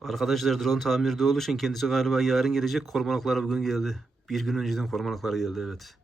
Arkadaşlar drone tamirde olduğu için kendisi galiba yarın gelecek. Kormanakları bugün geldi. Bir gün önceden kormanakları geldi evet.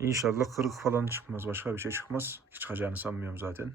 İnşallah kırık falan çıkmaz. Başka bir şey çıkmaz. Çıkacağını sanmıyorum zaten.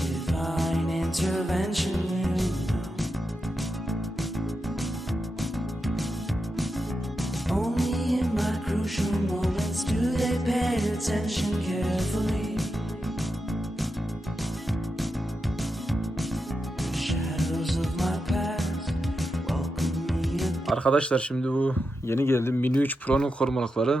Arkadaşlar şimdi bu yeni geldi Mini 3 Pro'nun korumalıkları.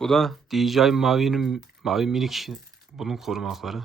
Bu da DJI Mavi'nin Mavi Minik bunun korumalıkları.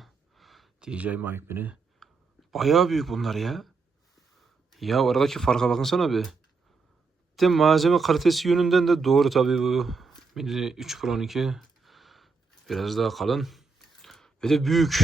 DJI Mavic Mini. Bayağı büyük bunlar ya. Ya aradaki farka bakınsana bir. De malzeme kalitesi yönünden de doğru tabii bu. Mini 3 Pro'nunki. Biraz daha kalın. Ve de büyük.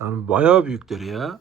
Yani bayağı büyükler ya.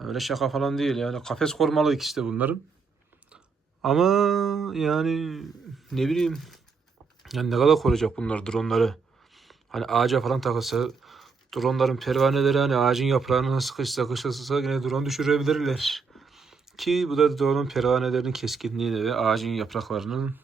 Öyle şaka falan değil yani. Kafes korumalı ikisi de bunların. Ama yani ne bileyim yani ne kadar koruyacak bunlar dronları. Hani ağaca falan takılsa dronların pervaneleri hani ağacın yaprağına sıkışsa sıkışsa yine drone düşürebilirler. Ki bu da drone'un pervanelerinin keskinliğine ve ağacın yapraklarının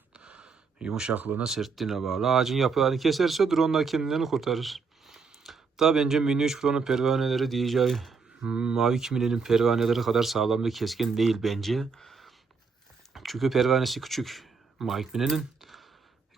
yumuşaklığına, sertliğine bağlı. Ağacın yaprağını keserse drone'lar kendilerini kurtarır. Da bence Mini 3 Pro'nun pervaneleri DJI Mavic Mini'nin pervaneleri kadar sağlam ve keskin değil bence. Çünkü pervanesi küçük Mavic Mini'nin.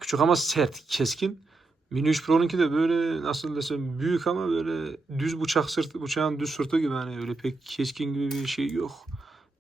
Küçük ama sert, keskin. Mini 3 Pro'nunki de böyle nasıl desem büyük ama böyle düz bıçak sırtı, bıçağın düz sırtı gibi hani öyle pek keskin gibi bir şey yok.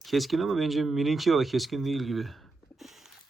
Keskin ama bence Mini'ninki da keskin değil gibi.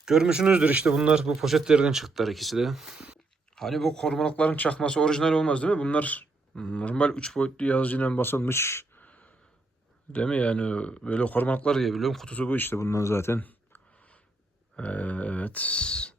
Görmüşsünüzdür işte bunlar bu poşetlerden çıktılar ikisi de. Hani bu korumalıkların çakması orijinal olmaz değil mi? Bunlar normal 3 boyutlu yazıcıyla basılmış. Değil mi yani böyle korumalıklar diye biliyorum. Kutusu bu işte bundan zaten. Ee, Evet.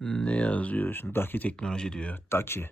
Ne yazıyor şimdi? Daki teknoloji diyor. Daki.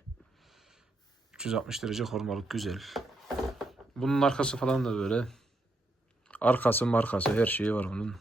360 derece korumalık güzel. Bunun arkası falan da böyle. Arkası markası her şeyi var bunun.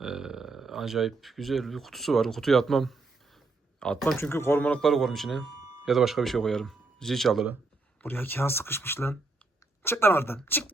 Ee, acayip güzel bir kutusu var. Kutuyu atmam. Atmam çünkü korumalıkları koyarım içine. Ya da başka bir şey koyarım. Zil çaldı lan. Buraya kağıt sıkışmış lan. Çık lan oradan. Çık.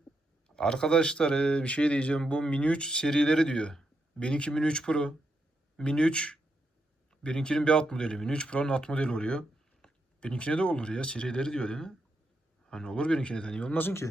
Arkadaşlar ee, bir şey diyeceğim. Bu Mini 3 serileri diyor. Benimki Mini 3 Pro. Mini 3. Benimkinin bir alt modeli. Mini 3 Pro'nun alt modeli oluyor. Benimkine de olur ya. Serileri diyor değil mi? Hani olur benimkine de. Niye olmasın ki?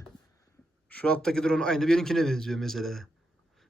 Şu alttaki drone aynı benimkine benziyor mesela.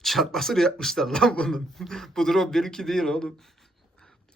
Çarpmasını yapmışlar lan bunun. Bu drone benimki değil oğlum.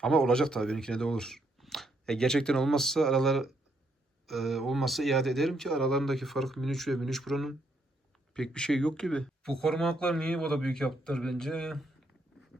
Ama olacak tabii benimkine de olur. E, gerçekten olmazsa aralar e, olmazsa iade ederim ki aralarındaki fark Mini 3 ve Mini 3 Pro'nun pek bir şey yok gibi. Bu korumalıklar niye bu da büyük yaptılar bence?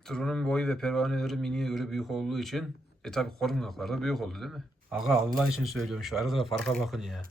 Drone'un boyu ve pervaneleri miniye göre büyük olduğu için e tabi korumalıklar da büyük oldu değil mi? Aga Allah için söylüyorum şu arada farka bakın ya.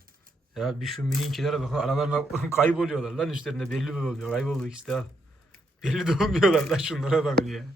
Ya bir şu mininkilere bakın aralarında kayboluyorlar lan üstlerinde belli mi oluyor kayboldu ikisi de al. Belli de olmuyorlar lan şunlara bakın ya.